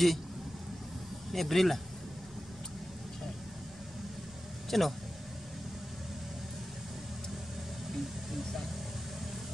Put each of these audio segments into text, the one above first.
PUBG Ni grill lah Macam mana?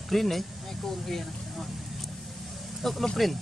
Print ni? Hai con print.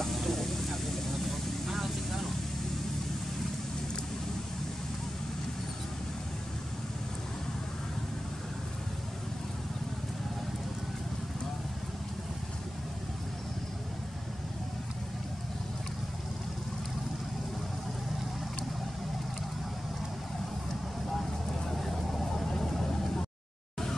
Thank you.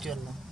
见了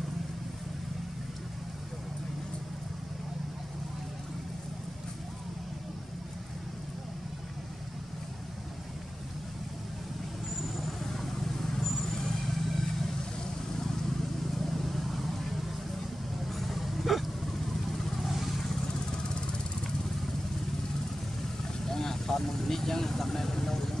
ចឹងអាថតមួយនេះចឹង10ម៉ែត្រទៅចឹង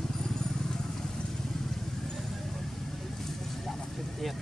ដាក់មកទៀតទៀត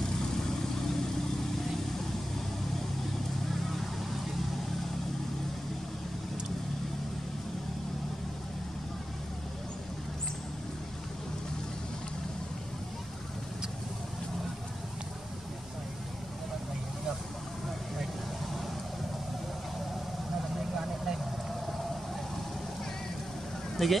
Đây ghế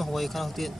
nó hồi khá đầu tiên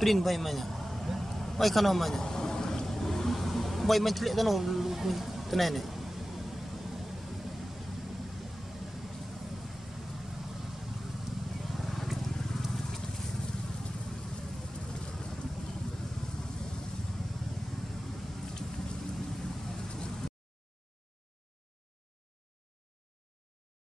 Tuyên bay mà nhỉ Bay khá nào